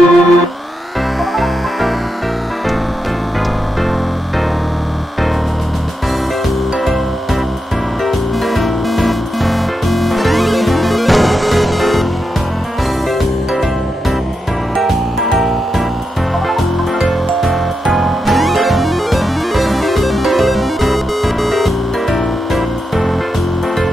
you.